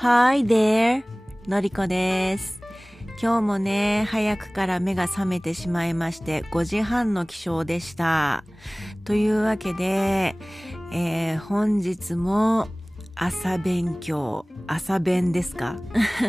Hi there! のりこです。今日もね、早くから目が覚めてしまいまして、5時半の起床でした。というわけで、えー本日も朝勉強、朝弁ですか？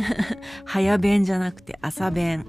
早弁じゃなくて朝弁。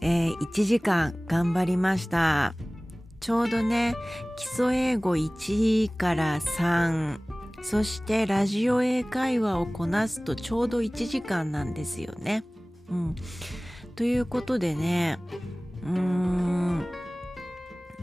えー1時間頑張りました。ちょうどね、基礎英語1から3、そしてラジオ英会話をこなすとちょうど1時間なんですよね。うん。ということでね、うーん、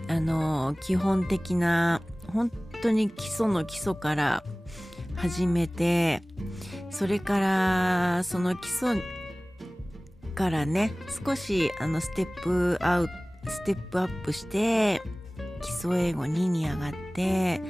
あの、基本的な、本当に基礎の基礎から始めて、それから、その基礎からね、少しあのステップアウト、ステップアップして、基礎英語2に上がって、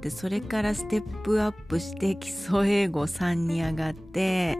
でそれからステップアップして基礎英語3に上がって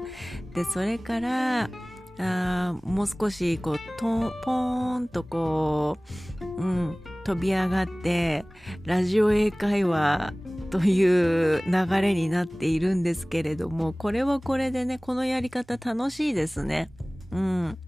でそれからあーもう少しこうトンポーンとこう、うん、飛び上がってラジオ英会話という流れになっているんですけれどもこれはこれでねこのやり方楽しいですね。うん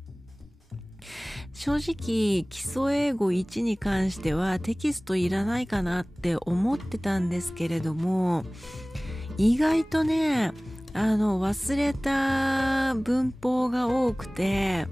正直基礎英語1に関してはテキストいらないかなって思ってたんですけれども意外とねあの忘れた文法が多くて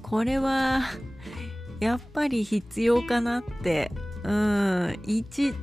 これは やっぱり必要かなってうん1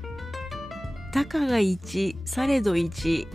たかが1されど1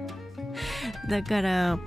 だから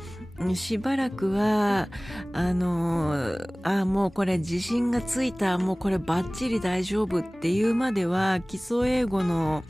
しばらくはあのあもうこれ自信がついたもうこれバッチリ大丈夫っていうまでは基礎英語の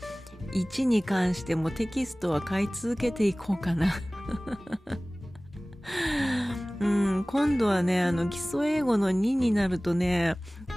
1に関してもテキストは買い続けていこうかな。うん今度はねあの基礎英語の2になるとね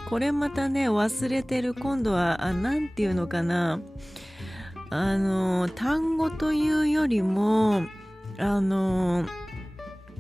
これまたね忘れてる今度はあなんていうのかな。あの単語というよりもあの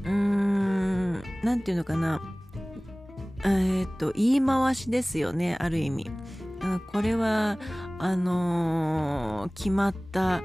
うーんなんていうのかな。えーっと言い回しですよねある意味。これはあのー決まった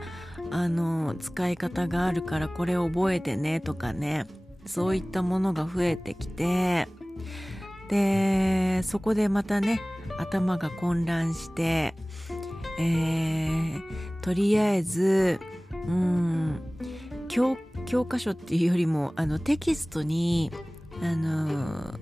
あのー使い方があるからこれ覚えてねとかね。そういったものが増えてきて。でそこでまたね頭が混乱してえーとりあえずうん教教科書っていうよりもあのテキストにあの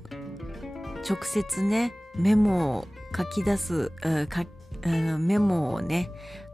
直接ねメモを書き出すかあのメモをね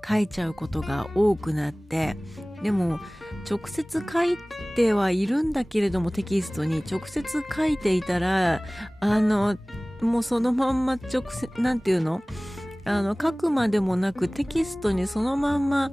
書いちゃうことが多くなってでも直接書いてはいるんだけれどもテキストに直接書いていたらあのもうそのまんま直接なんていうの？あの書くまでもなくテキストにそのまんま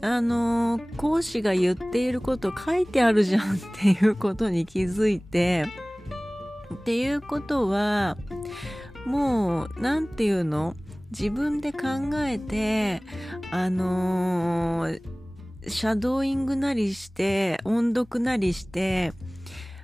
あの講師が言っていること書いてあるじゃんっていうことに気づいてっていうことはもうなんていうの？自分で考えてあのーシャドーイングなりして音読なりして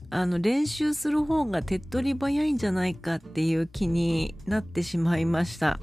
あの練習する方が手っ取り早いんじゃないかっていう気になってしまいました。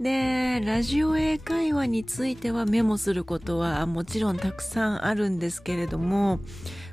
でラジオ英会話についてはメモすることはもちろんたくさんあるんですけれども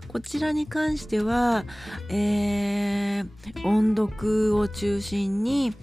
こちらに関しては、えー音読を中心に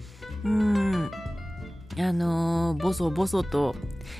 うんあのボソボソと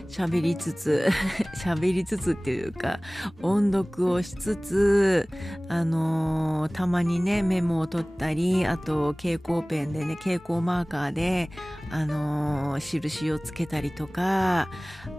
喋りつつ 喋りつつっていうか音読をしつつあのーたまにねメモを取ったりあと蛍光ペンでね蛍光マーカーであのー印をつけたりとか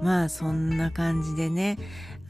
まあそんな感じでね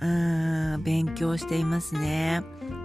うん勉強していますね。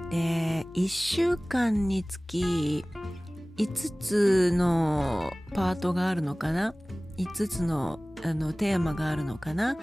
で1週間につき5つのパートがあるのかな？5つのあのテーマがあるのかな。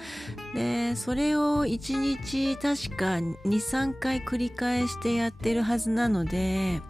でそれを1日確か23回繰り返してやってるはずなので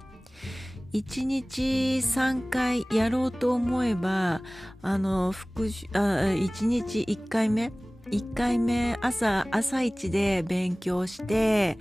1日3回やろうと思えばあの復習あ1日1回目1回目朝朝一で勉強して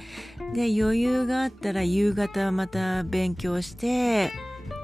で余裕があったら夕方また勉強して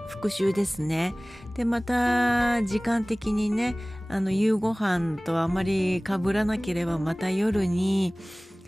復習ですね。でまた時間的にねあの夕ご飯とあまりかぶらなければまた夜に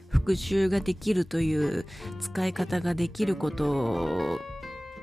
復習ができるという使い方ができること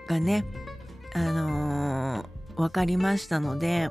がねあのー、分かりましたので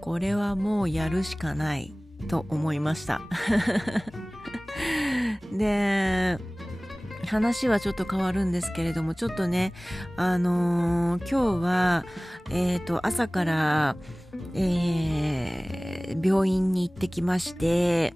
これはもうやるしかないと思いました。で話はちょっと変わるんですけれどもちょっとねあのー、今日は、えーと、朝から、えー、病院に行ってきまして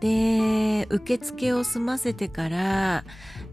で受付を済ませてから、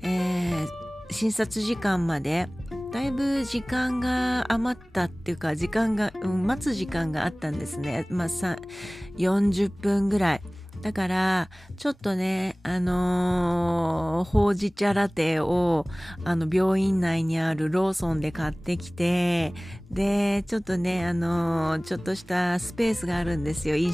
えー、診察時間までだいぶ時間が余ったっていうか時間が、うん、待つ時間があったんですね。まあ40分ぐらい。だから、ちょっとね、あのー、ほうじ茶ラテを、あの、病院内にあるローソンで買ってきて、で、ちょっとね、あのー、ちょっとしたスペースがあるんですよ、飲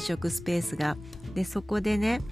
食スペースが。で、そこでね、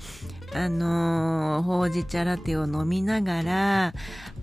あのー、ほうじ茶ラテを飲みながら、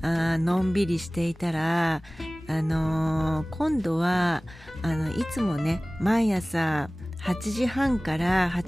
あのんびりしていたら、あの今度は、あの、いつもね、毎朝、8時半から8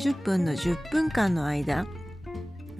時40分の10分間の間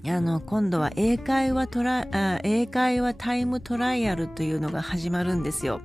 あの今度は英会話トラあ英会話タイムトライアルというのが始まるんですよ。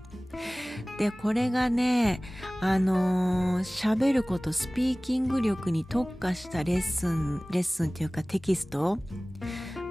でこれがねあの喋、ることスピーキング力に特化したレッスンレッスンっていうかテキスト、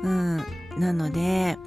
うん、なので、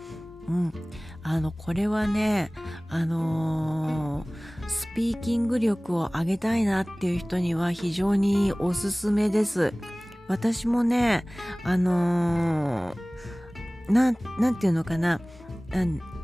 うん、あのこれはねあのー、スピーキング力を上げたいなっていう人には非常におすすめです。私もね、あのー、ななんていうのかな、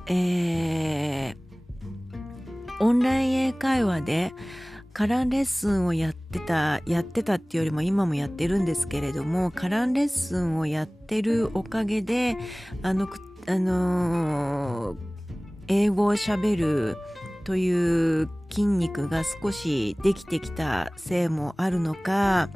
えー、オンライン英会話でカランレッスンをやってた、やってたっていうよりも今もやってるんですけれども、カランレッスンをやってるおかげで、あの、あのー英語をしゃべるという筋肉が少しできてきたせいもあるのか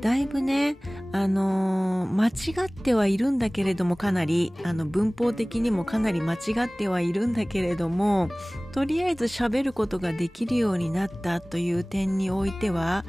だいぶね、あのー、間違ってはいるんだけれどもかなりあの文法的にもかなり間違ってはいるんだけれどもとりあえず喋ることができるようになったという点においては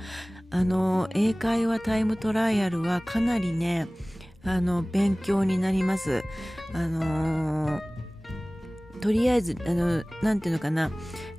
あの英会話タイムトライアルはかなりねあの勉強になります。あのーとりあえずあのなんていうのかな。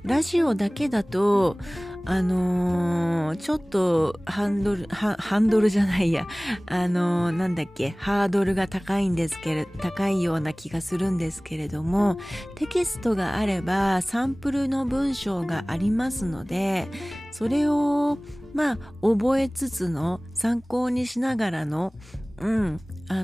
ラジオだけだとあのー、ちょっとハンドルハンドルじゃないや。あのー、なんだっけ。ハードルが高いんですけれ高いような気がするんですけれどもテキストがあればサンプルの文章がありますのでそれをまあ覚えつつの参考にしながらのうんあ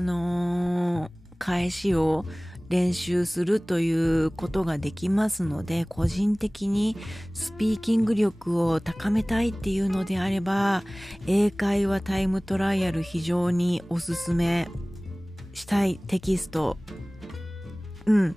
のー、返しを練習するということができますので個人的にスピーキング力を高めたいっていうのであれば英会話タイムトライアル非常におすすめしたいテキストうん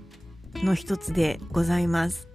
の一つでございます。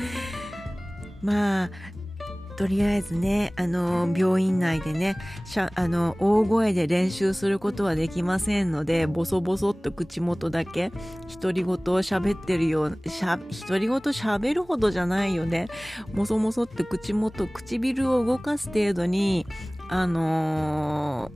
まあとりあえずね、あの、病院内でね、しゃあの、大声で練習することはできませんので、ボソボソっと口元だけ、独り言を喋ってるよう、しゃ、独り言喋るほどじゃないよね。もそもそって口元、唇を動かす程度に、あの、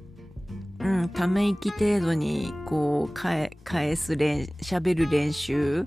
うん、ため息程度にこう返す練喋る練習、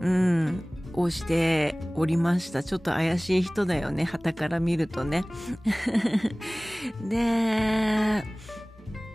うん、をしておりました。ちょっと怪しい人だよね。旗から見るとね。で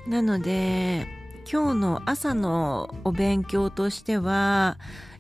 なので今日の朝のお勉強としては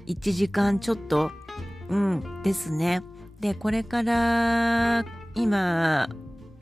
1時間ちょっとうんですね。でこれから今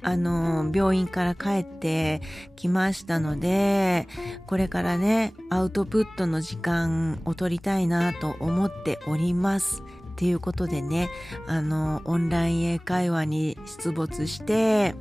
あの病院から帰ってきましたのでこれからねアウトプットの時間を取りたいなと思っております。っていうことでねあのオンライン英会話に出没して、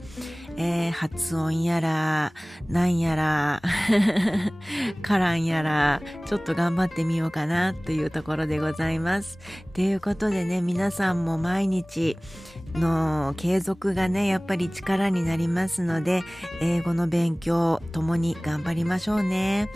えー、発音やらなんやらカランやらちょっと頑張ってみようかなというところでございますということでね皆さんも毎日の継続がねやっぱり力になりますので英語の勉強ともに頑張りましょうね。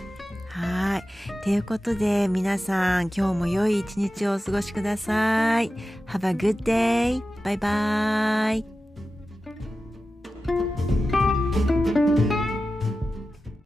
はい。ということで、皆さん、今日も良い一日をお過ごしください。Have a good day. バイバイ。